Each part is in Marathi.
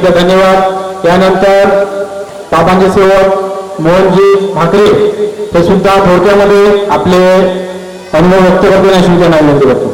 एकदा धन्यवाद. त्यानंतर बाबांचे सेवक मोहनजी भाकरे हे सुद्धा थोडक्यामध्ये आपले अनुभव व्यक्त करतील आणि सुद्धा नाव व्यक्त करतो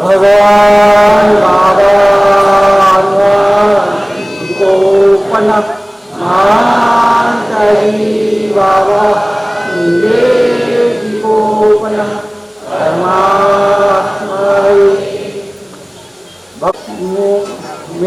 भगवान बाबा गोपन माताजी बाबा.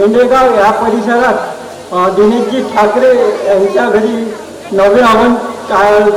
मेंढेगाव या परिसरात दिनेशजी ठाकरे यांच्या घरी नवे हवन का-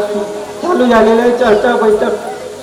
चालू झालेलं आहे. चर्चा बैठक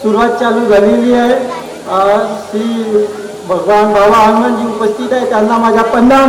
सुरुवात चालू झालेली आहे. श्री भगवान बाबा हनुमानजी उपस्थित आहे त्यांना माझ्या पन्ना.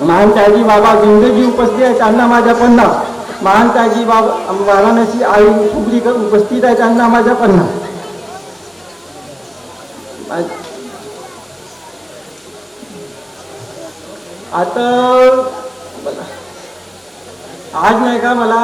महान ताजी बाबा गिंदेजी उपस्थित आहे त्यांना माझ्या पन्ना. महान ताजी बाबा वाराणसी आई सुगरीकर उपस्थित आहे त्यांना माझ्या पन्ना. आता आज नाही का मला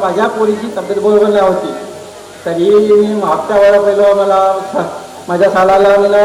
माझ्या पोरीची तब्येत बरोबर नाही होती. तरी मी हप्त्या वेळा पहिलं मला माझ्या सालाला मला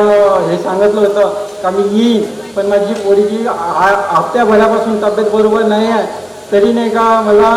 हे सांगितलं होतं का मी येईन पण माझी पोरीची हफ्त्याभरापासून हप्त्याभरापासून तब्येत बरोबर नाही आहे. तरी नाही का मला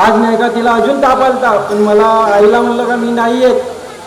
आज नाही का तिला अजून ताप आलता पण मला आईला म्हणलं का मी नाही येत.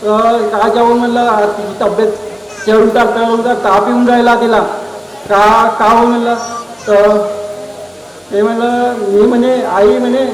तर का जाऊन म्हणलं तिची तब्येत चढ चढ ताप येऊन राहिला तिला. का का हो म्हणलं? तर ते म्हणलं मी म्हणे आई म्हणे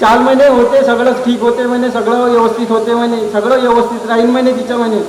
चार महिने होते सगळंच ठीक होते म्हणे सगळं व्यवस्थित होते म्हणे सगळं व्यवस्थित राहील म्हणे तिचं म्हणे.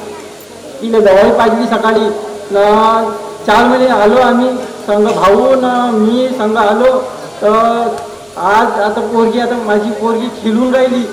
तिने दवाई पाजली सकाळी. न चार महिने आलो आम्ही संघ भाऊ न मी संघ आलो तर आज आता पोरगी आता माझी पोरगी खिलून राहिली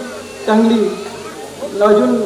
चांगली. अजून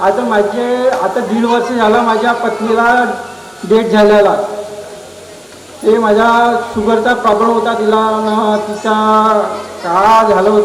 आता माझे आता दीड वर्ष झालं माझ्या पत्नीला डेट झालेला ते माझ्या शुगरचा प्रॉब्लेम होता तिला ना तिचा का झालं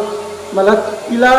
मला तिला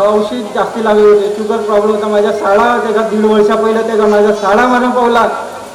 औषध जास्ती लागले होते. शुगर प्रॉब्लेम होता. माझ्या शाळा त्याचा दीड वर्षा पहिलं त्याचा माझ्या शाळा मरण पावला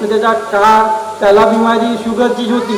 तर त्याचा का त्याला बिमारी शुगरचीच होती.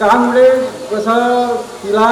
कामुळे कसं तिला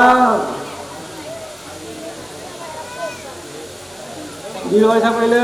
दीड वर्षा पहिले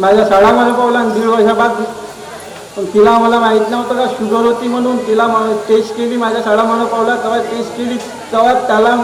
माझ्या साडा मरण पावला आणि दीड वर्षाबाद पण तिला मला माहीत नव्हतं का शुगर होती म्हणून तिला टेस्ट केली माझ्या शाळा म्हणून पावला तेव्हा टेस्ट केली तेव्हा त्याला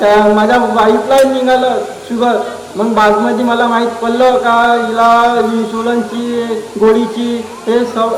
त्या माझ्या वाईफला निघालं शुगर मग बागमध्ये मला माहीत पडलं का हिला इन्शुरन्सची गोळीची हे सव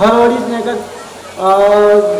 हरवडीच नाही का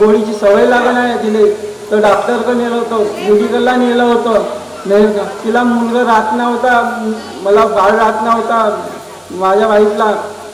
गोळीची सवय लागण आहे तिले. तर डॉक्टरकडे नेलं होतं मेडिकलला नेलं होतं. नाही का? तिला मुलगा राहत नव्हता मला बाळ राहत नव्हता माझ्या वाईफला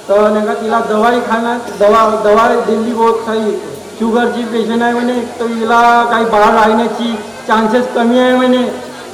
तर नाही तिला दवाई खाणार दवा दवा दिली बहुत काही शुगरची पेशंट आहे म्हणे तर तिला काही बाळ राहण्याची चान्सेस कमी आहे म्हणे.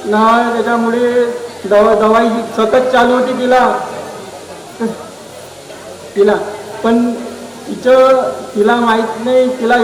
ना त्याच्यामुळे दवा दवाई सतत चालू होती तिला. तिला. पण तिचं तिला माहीत नाही तिला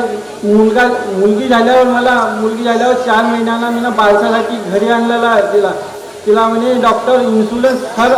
मुलगा मुलगी झाल्यावर मला मुलगी झाल्यावर चार महिन्याला मी ना बाळसासाठी घरी आणलेला आहे तिला. तिला म्हणे डॉक्टर इन्शुरन्स हर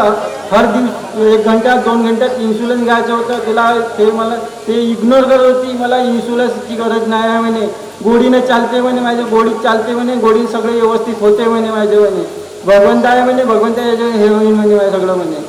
हर दिवस एक घंट्यात दोन घंट्यात इन्शुरन्स घ्यायचं होतं. तिला ते मला ते इग्नोर करत होती. मला इन्शुरन्सची गरज नाही आहे म्हणे. गोडीनं चालते म्हणे माझे गोडीत चालते म्हणे. गोडीत सगळे व्यवस्थित होते म्हणे माझे म्हणे. भगवंत आहे म्हणे भगवंत याच्या हे होईल म्हणे माझं सगळं म्हणे.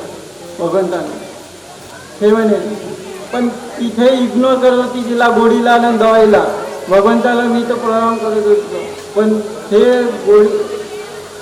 भगवंताने हे म्हणे पण तिथे इग्नोर करत होती तिला गोडीला आणि दवाईला. भगवंताला मी तर प्रणाम करत होतो. पण हे गोडी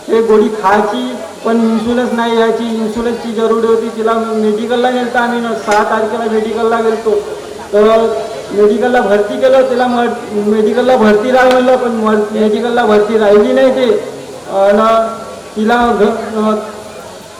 हे गोळी खायची पण इन्शुरन्स नाही यायची. इन्शुरन्सची जरुरी होती. तिला मेडिकलला गेलतो आम्ही. सहा तारखेला मेडिकलला गेलतो. तर मेडिकलला भरती केलं. तिला म मेडिकलला भरती राह म्हणलं पण मेडिकलला भरती राहिली नाही ते. आणि तिला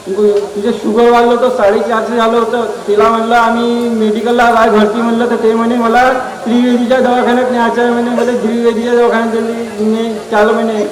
तिचं शुगर वाढलं होतं. साडेचारशे झालं होतं. तिला म्हणलं आम्ही मेडिकलला राय भरती म्हणलं? तर ते म्हणे मला त्रिवेदीच्या दवाखान्यात न्यायचं आहे. म्हणे मला त्रिवेदीच्या दवाखान्यात दिली चाल म्हणे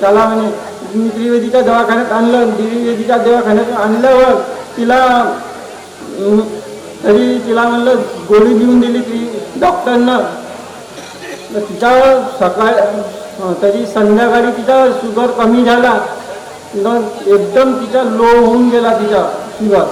चला म्हणे त्रिवेदीच्या दवाखान्यात आणलं त्रिवेदीच्या दवाखान्यात आणल्यावर तिला तरी तिला म्हणलं गोळी देऊन दिली ती डॉक्टरनं. तिचा सकाळ तरी संध्याकाळी तिचा शुगर कमी झाला. एकदम तिचा लो होऊन गेला तिचा शुगर.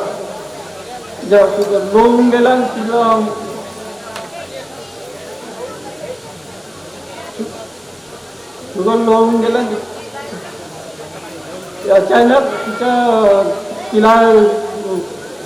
तिचा शुगर लो होऊन गेला आणि तिला शुगर लो होऊन गेला अचानक तिचं तिला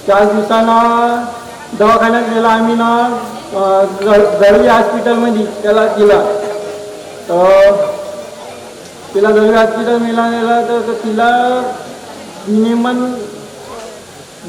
चार दिवसानं दवाखान्यात गेला आम्ही ना दळवी हॉस्पिटलमध्ये त्याला दिला. तर तिला दळवी हॉस्पिटल मिळाला नेला तर तिला मिनिमम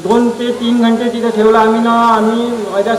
दोन ते तीन घंटे तिथे ठेवलं आम्ही ना आम्ही माझ्या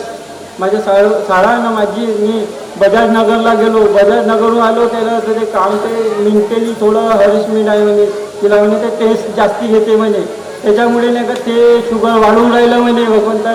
माझ्या शाळा शाळा ना माझी मी बजाजनगरला गेलो. बजाजनगरहून आलो त्याला तर ते काम ते मेंटली थोडं हॅरेसमेंट आहे म्हणजे तिला म्हणे ते टेस्ट जास्ती घेते म्हणे. त्याच्यामुळे नाही का ते शुगर वाढून राहिलं म्हणे कोणता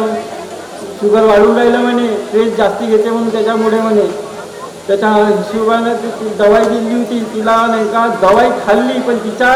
शुगर वाढून राहिलं म्हणे टेस्ट जास्ती घेते म्हणून त्याच्यामुळे म्हणे. त्याच्या हिशोबानं ती दवाई दिली होती तिला नाही का दवाई खाल्ली पण तिचा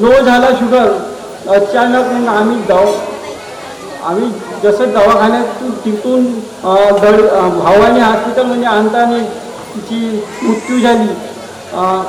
लो झाला शुगर अचानक आम्ही दव आम्ही जसं दवाखान्यात तिथून अं, दड अं, भावानी हॉस्पिटल आणताना तिची मृत्यू झाली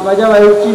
माझ्या वाईफची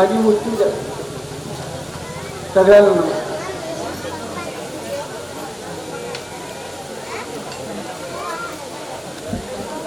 माझी मृत्यू झाली सगळ्यांना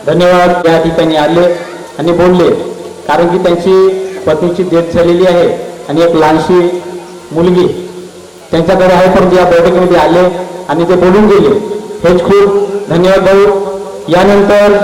धन्यवाद या ठिकाणी आले आणि बोलले. कारण की त्यांची पत्नीची डेथ झालेली आहे आणि एक लहानशी मुलगी. त्यांच्याकडे आहे पण या बैठकीमध्ये आले आणि ते बोलून गेले. हेच खूप धन्यवाद भाऊ. यानंतर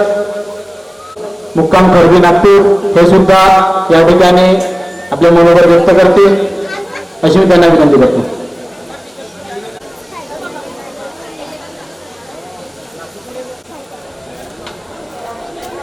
मुक्काम करवी नागपूर. हे सुद्धा या ठिकाणी आपले मनोबल व्यक्त करतील अशी मी त्यांना विनंती करतो.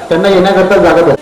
त्यांना येण्याकरता जागा द्या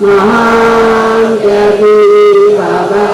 महान त्यागी बाबा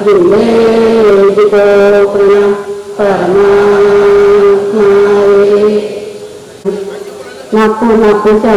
दिले प्रणाम परमात्मावे नागपूर नागपूरच्या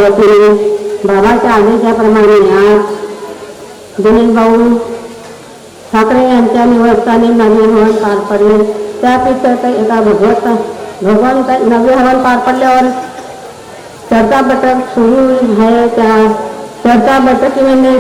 आज दिनेश भाऊ ठाकरे यांच्या निवासस्थानी नवे हवन पार पडले. त्यापेक्षा एका भगवत हवन पार पडल्यावर चर्चा बैठक सुरू आहे त्या चर्चा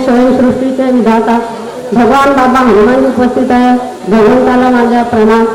स्वयंसृष्टीचे विधाता. भगवान बाबा हनुमान उपस्थित आहे. भगवंताला माझ्या प्रणाम.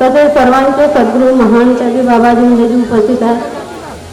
तसेच सर्वांचे सद्गुरू महान बाबाजी उपस्थित आहे.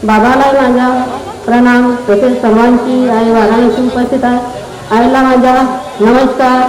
बाबालाही माझा प्रणाम. तसेच सर्वांची आई वाराणसी उपस्थित आहे. आईला माझा नमस्कार.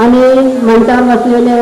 आणि मंचावर बसलेले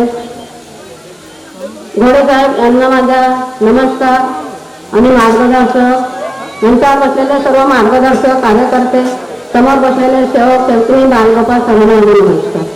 घोडेसाहेब यांना माझा नमस्कार. आणि मार्गदर्शक मंचावर बसलेले सर्व मार्गदर्शक कार्यकर्ते समोर बसलेले सेवक सेवकिनी बालगोपाल सर्वांना नमस्कार.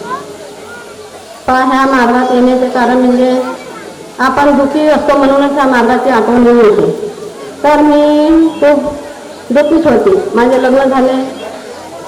ह्या मार्गात येण्याचे कारण म्हणजे आपण दुःखी असतो म्हणूनच ह्या मार्गाची आठवण येऊ येते. तर मी खूप दुःखीच होती. माझे लग्न झाले.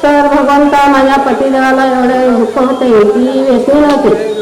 तर भगवंता माझ्या पतीदेवाला एवढे दुःख होते की व्यसनी नव्हते.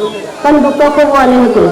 पण दुःख खूप वाले होते.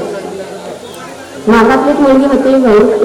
मागातलीच मुलगी होती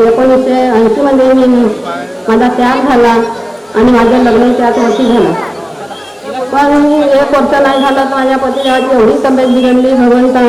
एकोणीसशे ऐंशीमध्ये मी माझा त्याग झाला आणि माझं लग्न त्याच वर्षी झालं. पण मी एक वर्ष नाही झालं तर माझ्या पतीदेवाची एवढी तब्येत बिघडली. भगवंता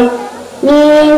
मी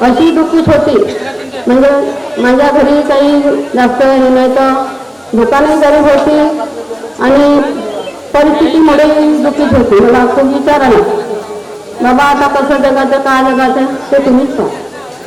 अशी दुःखीच होती. म्हणजे माझ्या घरी काही जास्त हे नाही तर दुकानही गरीब होती आणि परिस्थितीमुळे दुखीत होती. मला खूप विचार आला. बाबा आता कसं जगायचं काय जगायचं ते तुम्हीच पहा.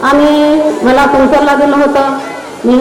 आणि मला कुंकरला गेलं होतं. मी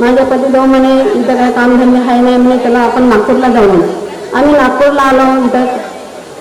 माझ्या पती जाऊ म्हणे इथं काय कामधंदे आहे नाही? म्हणे त्याला आपण नागपूरला जाऊ म्हणे. आम्ही नागपूरला आलो. इथं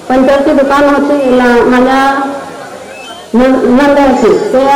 पंचरची दुकान होती. ला- माझ्या नंदाची ते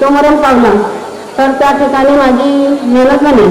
तो मरण पावला. तर त्या ठिकाणी माझी मेहनत म्हणे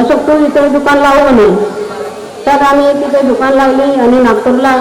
अशोक तू इथे दुकान लावू म्हणे. तर आम्ही तिथे दुकान लावली आणि नागपूरला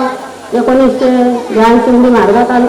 एकोणीसशे ब्याऐंशीमध्ये मार्गात आलो.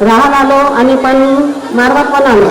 राहत आलो आणि पण मार्गात पण आलो.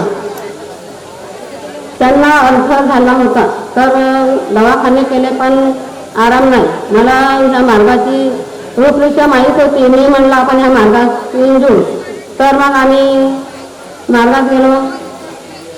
त्यांना अर्थ झाला होता. तर दवाखाने केले पण आराम नाही. मला ह्या मार्गाची रूपरेषा माहीत होती. मी म्हणलं आपण ह्या मार्गात येऊ तर मग आम्ही मार्गात गेलो.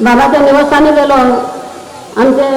बाबाच्या निवासस्थानी गेलो. आमचे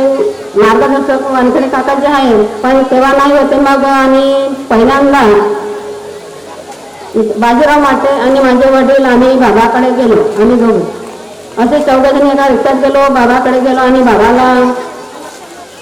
मार्गदर्शक वानखेडे काका जे आहे पण तेव्हा नाही होते मग आम्ही पहिल्यांदा बाजीराव माटे आणि माझे वडील आम्ही बाबाकडे गेलो आम्ही दोघे. असे चौघे जण एका रिक्षात गेलो बाबाकडे गेलो आणि बाबाला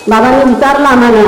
बाबांनी विचारलं आम्हाला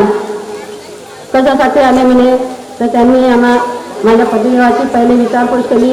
कशासाठी आले म्हणे? तर त्यांनी आम्हा माझ्या पतिदेवाची पहिली विचारपूस केली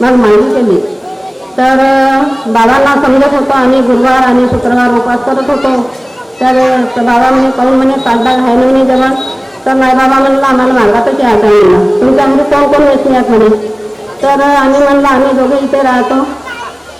मग माहिती केली. तर अं, बाबांना समजत होतो. आणि गुरुवार आणि शुक्रवार उपास करत होतो. तर बाबा म्हणे काहून म्हणे पाचदा घायला म्हणे जेव्हा तर नाही बाबा म्हणलं आम्हाला मार्गातच यायचं म्हणलं तुमच्यामध्ये कोण कोण येत आहेत म्हणे? तर आम्ही म्हणलं आम्ही दोघे इथे राहतो.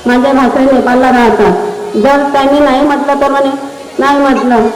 माझ्या भाषा नेपाळला राहतात. जर त्यांनी नाही म्हटलं तर म्हणे नाही म्हटलं.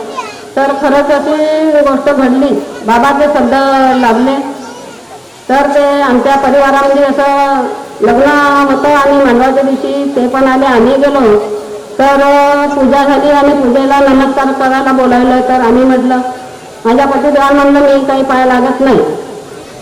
तर खरंच अशी गोष्ट घडली. बाबाचे शब्द लाभले. तर ते आमच्या परिवारामध्ये असं लग्न होतं आणि मांडवाच्या दिवशी ते पण आले आम्ही गेलो. तर पूजा झाली आणि पूजेला नमस्कार करायला बोलावलं. तर आम्ही म्हटलं माझ्या पतिदेवाला म्हणलं मी काही पाय लागत नाही.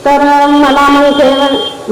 तर मला मग ते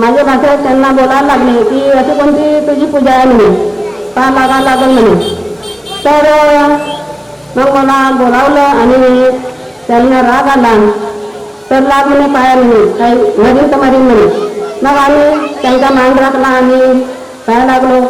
माझ्या भाषेत त्यांना बोलायला लागले की अशी कोणती तुझी पूजा आहे म्हणे पाय लागायला लागेल म्हणे तर मग मला बोलावलं आणि त्यांना राग आला. तर लाग नाही पाया म्हणून. काही नवीन तर मरीन मग आम्ही त्यांचा मान राखला आणि पाया लागलो.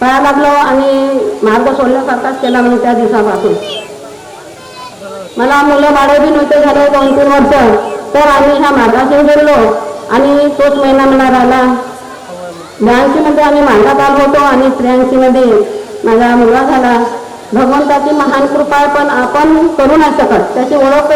पाया लागलो आणि मार्ग सोडल्यासारखाच केला म्हणून त्या दिवसापासून. मला मुलं बाळे बी नव्हते झाले दोन तीन वर्ष. तर आम्ही ह्या मार्गाशी गेलो आणि तोच महिना मला राहिला. ब्याऐंशीमध्ये आम्ही मार्गात आलो होतो आणि त्र्याऐंशीमध्ये माझा मुलगा झाला. भगवंताची महान कृपा आहे पण आपण करू नाही शकत. त्याची ओळख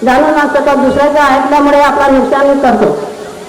अं, जाणू शकत दुसऱ्याचं ऐकल्यामुळे आपला नुकसान करतो.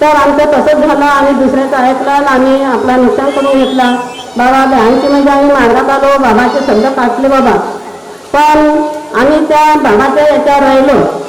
तर आमचं तसंच झालं आणि दुसऱ्याचं ऐकलं आणि आम्ही आपला नुकसान करून घेतला. बाबा ब्याऐंशी म्हणजे आम्ही मार्गात आलो बाबाचे शब्द काटले बाबा. पण आम्ही त्या बाबाच्या याच्यावर राहिलो.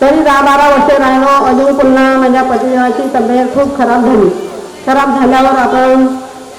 तरी दहा बारा वर्ष राहिलो. अजून पुन्हा माझ्या पतिदेवाची तब्येत खूप खराब झाली. खराब झाल्यावर आपण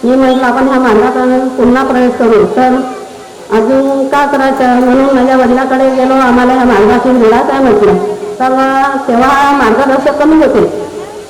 मी म्हटलं आपण ह्या मार्गात पुन्हा प्रवेश करू. तर अजून का करायचं? म्हणून माझ्या वडिलाकडे गेलो आम्हाला ह्या मार्गातून मिळायचं काय म्हटलं. तर तेव्हा मार्गदर्शक कमी होते.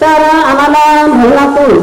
तर आम्हाला भरणातून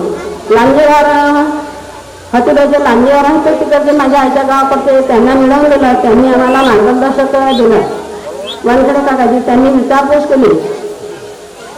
लांजेवार हतीराचे लांजेवार आहे तर तिकडचे माझ्या आईच्या गावाकडचे त्यांना मिळवलेलं त्यांनी आम्हाला मार्गदर्शक दिलं. वनकडे काकाजी त्यांनी विचारपूस केली.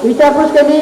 विचारपूस केली.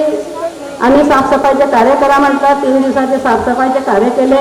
आणि साफसफाईचे कार्य करा म्हटलं. तीन दिवसाचे साफसफाईचे कार्य केले.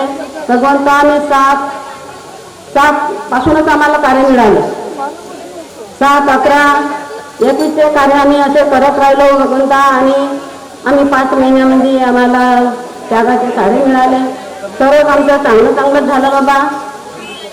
भगवंताने साफ सात पासूनच आम्हाला कार्य मिळाले. सात अकरा एकवीसचे कार्य आम्ही असे करत राहिलो भगवंता आणि आम्ही पाच महिन्यामध्ये आम्हाला त्यागाचे कार्य मिळाले. सर्व आमचं चांगलं चांगलं झालं बाबा.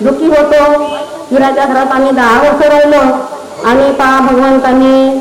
दुःखी होतो. हिराच्या घरात आम्ही दहा वर्ष राहिलो. आणि पहा भगवंतांनी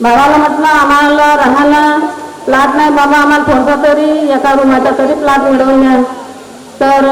बाबाला म्हटलं आम्हाला राहायला प्लॉट नाही बाबा आम्हाला थोडसा तरी एका रूमाचा तरी प्लॉट मिळवून द्या. तर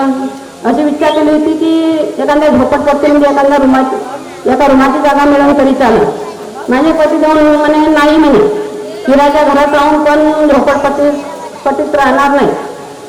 अशी विचार केली होती की एखाद्या झोपट पडते म्हणजे एखाद्या रुमाची एका रुमाची जागा मिळवून तरी चालेल. माझे पती जाऊन म्हणे नाही म्हणे. हिराच्या घरात राहून पण झोपडपट्टी पटीत राहणार नाही.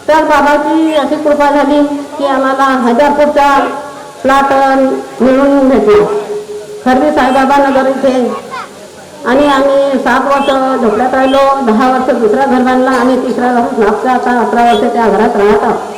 तर बाबाची अशी कृपा झाली की आम्हाला हजार फूटचा प्लॉट मिळून भेटला. खरबी साईबाबा नगर इथे. आणि आम्ही सात वर्ष झोपड्यात राहिलो. दहा वर्ष दुसरा घर बांधला आणि तिसरा घर मागचा आता अकरा वर्ष त्या घरात राहत आहोत.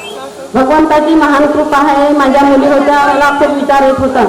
भगवंताची महान कृपा आहे. माझ्या मुली होत्या मला खूप विचार येत होता.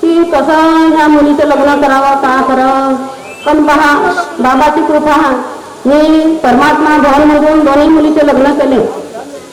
की कसं ह्या मुलीचं लग्न करावं का करावं? पण पहा बाबाची कृपा. मी परमात्मा भवनमधून दोन्ही मुलीचे लग्न केले.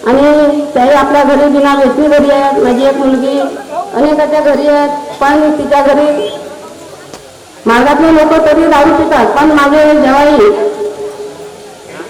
आणि त्याही आपल्या घरी बिना व्यक्ती घरी आहेत. माझी एक मुलगी अनेकाच्या घरी आहेत पण तिच्या घरी मार्गातले लोक तरी दारू पितात पण माझे जेव्हाही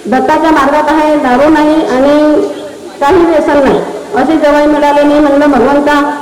दत्ताच्या मार्गात आहे दारू नाही आणि काही व्यसन नाही. असे जवाई मिळाले नाही. म्हणलं भगवंता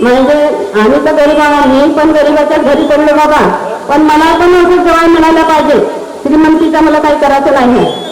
म्हणजे आम्ही तर गरीब आहोत मी पण गरीबाच्या घरी पडलो बाबा. पण मला पण असं जवाई मिळायला पाहिजे. श्रीमंतीचा मला काही करायचं नाही. आहे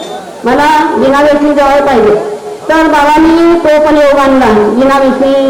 मला बिना जवळ पाहिजे. तर बाबांनी तो पण योग आणला. बिना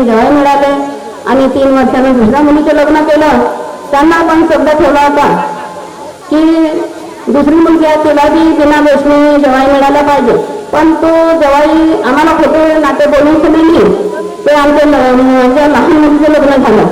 जवळ मिळाले. आणि तीन वर्षानं दुसऱ्या मुलीचं लग्न केलं. त्यांना पण शब्द ठेवला होता. की दुसरी मुलगी आहे तिला बी बिना व्यसनी जवाई मिळायला पाहिजे. पण तो जवाई आम्हाला फोटो नाते बोलून दिली ते आमच्या माझ्या लहान मुलीचं लग्न झालं.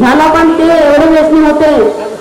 झालं पण ते एवढे व्यसनी होते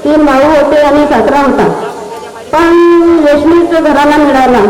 तीन भाऊ होते आणि सासरा होता. पण व्यसनीच घराला मिळाला.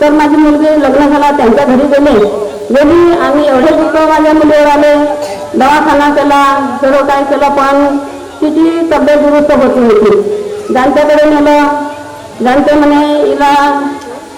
तर माझी मुलगी लग्न झाला त्यांच्या घरी गेले. गेली आणि एवढे दुःख माझ्या मुलीवर आले. दवाखाना केला सर्व काय केलं पण तिची तब्येत दुरुस्त होती होती ज्यांच्याकडे नेलं ज्यांचे म्हणे हिला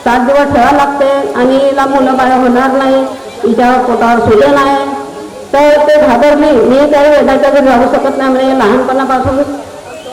सात दिवस ठेवावं लागते आणि हिला मुलं बाळ होणार नाही. हिच्या पोटावर सुले नाही तर ते घाबरली मी काही वेदाच्या घरी राहू शकत नाही म्हणजे लहानपणापासून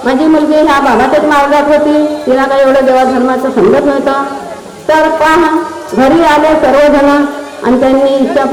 माझी मुलगी ह्या बाबाच्याच मार्गात होती. तिला काही एवढं देवा धर्माचं समजत नव्हतं. तर पहा घरी आले सर्वजण आणि त्यांनी इच्छा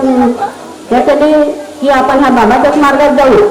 हे केली की आपण ह्या बाबाच्याच मार्गात जाऊ.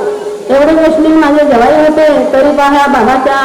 एवढे गोष्टी माझे जवाई होते. तरी बा ह्या बाबाच्या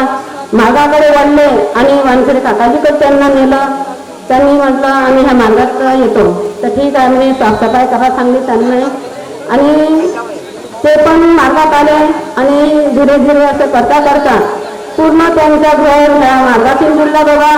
मार्गाकडे वाढले आणि वानखेडे काकाजीकडे त्यांना नेलं. त्यांनी म्हटलं आम्ही ह्या मार्गात येतो. तर ठीक आहे म्हणे साफसफाई करा सांगली त्यांनी. आणि ते पण मार्गात आले आणि धीरे धीरे असं करता करता पूर्ण त्यांच्या घर ह्या मार्गातून जुळला बाबा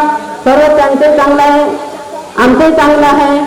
सर्व त्यांचे चांगलं आहे आमचंही चांगलं आहे.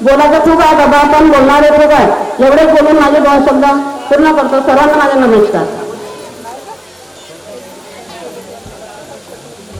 बोलायचं खूप आहे बाबा पण बोलणारे खूप आहे. एवढे बोलून माझे दोन शब्द पूर्ण करतो सर्वांना माझे नमस्कार.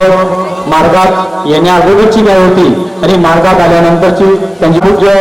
मार्गात येण्या अगोदरची काय होती आणि मार्गात आल्यानंतरची त्यांची पूज्य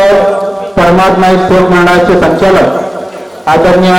परमात्मा सेवक मंडळाचे संचालक आदरणीय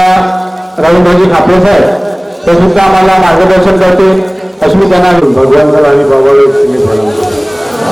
रवींद्रजी खापरे साहेब ते सुद्धा आम्हाला मार्गदर्शन करतील अशी मी त्यांना भगवंत आणि बाबा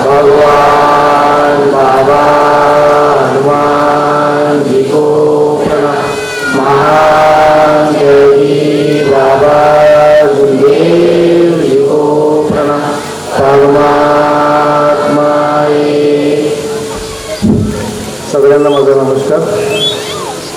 भगवान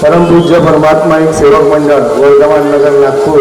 परमपूज्य परमात्मा एक सेवक मंडळ वर्धमान नगर नागपूर.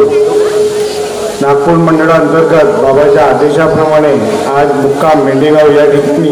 नागपूर मंडळाअंतर्गत बाबाच्या आदेशाप्रमाणे आज मुक्काम मेंढेगाव या ठिकाणी.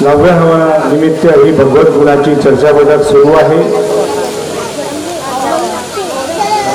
नवव्या हवा निमित्त ही भगवत गुणाची चर्चापदात सुरू आहे.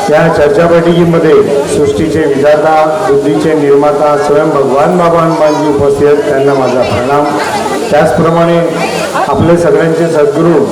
त्या चर्चापैठकीमध्ये सृष्टीचे विधाता बुद्धीचे निर्माता स्वयं भगवान बाबा हनुमानजी उपस्थित आहेत. त्यांना माझा प्रणाम. त्याचप्रमाणे आपले सगळ्यांचे सद्गुरू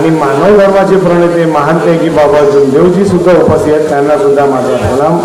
आणि मानव धर्माचे प्रणेते महानपैकी बाबा जुनदेवजी सुद्धा उपस्थित आहेत त्यांना सुद्धा माझा प्रणाम.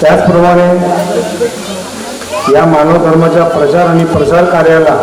त्याचप्रमाणे या मानव धर्माच्या प्रचार आणि प्रसार कार्याला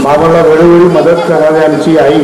बाबाला वेळोवेळी मदत करणारी आमची आई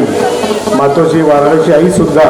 मातोश्री वाराणसी आई सुद्धा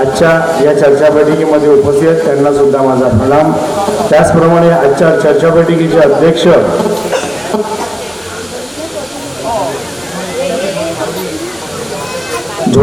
आजच्या या चर्चा बैठकीमध्ये उपस्थित आहेत त्यांना सुद्धा माझा प्रणाम. त्याचप्रमाणे आजच्या चर्चा बैठकीचे अध्यक्ष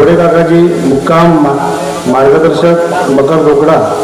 काकाजी मुक्काम मा- मार्गदर्शक मकर रोकडा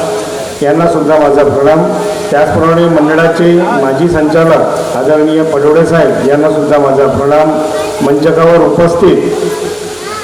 यांना सुद्धा माझा प्रणाम. त्याचप्रमाणे मंडळाचे माजी संचालक आदरणीय पटोडे साहेब यांना सुद्धा माझा प्रणाम. मंचकावर उपस्थित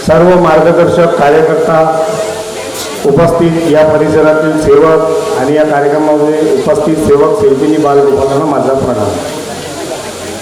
सर्व मार्गदर्शक कार्यकर्ता उपस्थित या परिसरातील सेवक आणि या कार्यक्रमामध्ये उपस्थित सेवक सेवकिनी बालगोपालांना माझा प्रणाम.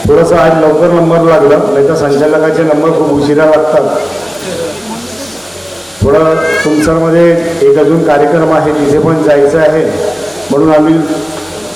थोडंसं आज लवकर नंबर लागलं नाही तर संचालकाचे नंबर खूप उशिरा लागतात. थोडं तुमसरमध्ये एक अजून कार्यक्रम आहे तिथे पण जायचं आहे. म्हणून आम्ही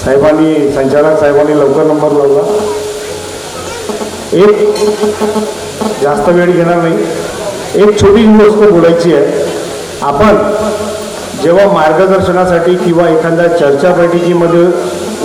साहेबांनी संचालक साहेबांनी लवकर नंबर लावला. एक जास्त वेळ घेणार नाही. एक छोटी गोष्ट बोलायची आहे. आपण जेव्हा मार्गदर्शनासाठी किंवा एखाद्या चर्चा बैठकीमध्ये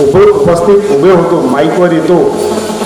उप उपस्थित उभे होतो माईकवर येतो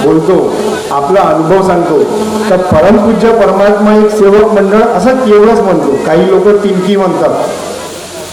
बोलतो आपला अनुभव सांगतो. तर परमपूज्य परमात्मा एक सेवक मंडळ असं केवळच म्हणतो. काही लोक तिनकी म्हणतात.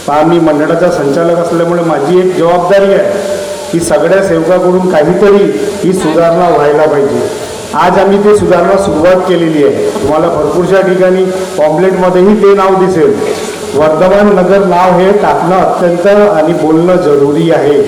पहा मी मंडळाचा संचालक असल्यामुळे माझी एक जबाबदारी आहे की सगळ्या सेवकाकडून काहीतरी ही सुधारणा व्हायला पाहिजे. आज आम्ही ते सुधारणा सुरुवात केलेली आहे. तुम्हाला भरपूरशा ठिकाणी पॉम्पलेटमध्येही ते नाव दिसेल. वर्धमान नगर नाव हे टाकणं अत्यंत आणि बोलणं जरुरी आहे.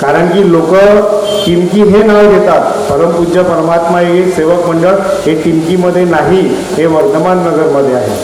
कारण की लोक टिमकी हे नाव घेतात. परमपूज्य परमात्मा हे सेवक मंडळ हे टिमकीमध्ये नाही हे वर्धमान नगरमध्ये आहे.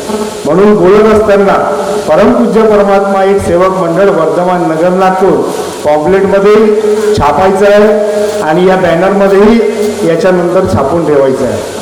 म्हणून बोलत असताना परमपूज्य परमात्मा एक सेवक मंडळ वर्धमान नगर नागपूर पॉम्पलेटमध्ये छापायचं आहे आणि या बॅनरमध्येही याच्यानंतर छापून ठेवायचं आहे.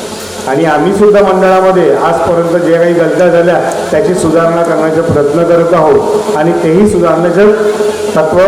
आणि आम्ही सुद्धा मंडळामध्ये आजपर्यंत जे काही गलत्या झाल्या त्याची सुधारणा करण्याचा प्रयत्न करत आहोत. आणि तेही सुधारण्याचं तत्व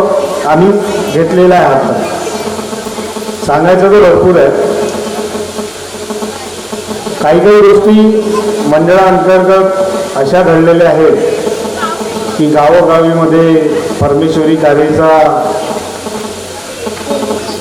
आम्ही घेतलेलं आहे हातात सांगायचं तर भरपूर आहे. काही काही गोष्टी मंडळाअंतर्गत अशा घडलेल्या आहेत की गावोगावीमध्ये परमेश्वरी कार्याचा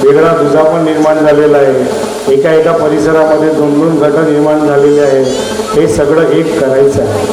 वेगळा दुजा पण निर्माण झालेला आहे. एका एका परिसरामध्ये दोन दोन गट निर्माण झालेले आहेत हे सगळं एक करायचं आहे.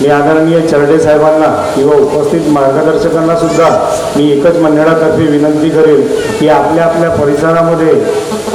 मी आदरणीय चरडे साहेबांना किंवा उपस्थित मार्गदर्शकांना सुद्धा मी एकच मंडळातर्फे विनंती करेल की आपल्या आपल्या परिसरामध्ये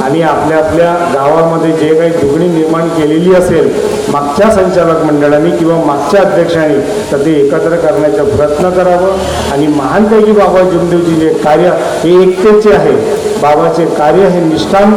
आणि आपल्या आपल्या गावामध्ये जे काही दुगणी निर्माण केलेली असेल मागच्या संचालक मंडळाने किंवा मागच्या अध्यक्षांनी तर ते एकत्र करण्याचा प्रयत्न करावं. आणि महानपैकी बाबा जुमदेवजी जे कार्य हे एकतेचे आहे. बाबाचे कार्य हे निष्ठान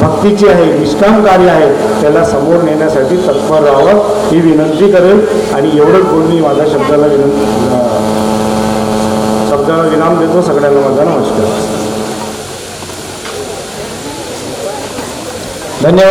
भक्तीची आहे निष्काम कार्य आहे त्याला समोर नेण्यासाठी तत्पर राहावं ही विनंती करेल. आणि एवढंच बोलून मी माझ्या शब्दाला विनंती शब्दाला विराम देतो. सगळ्यांना माझा नमस्कार. धन्यवाद.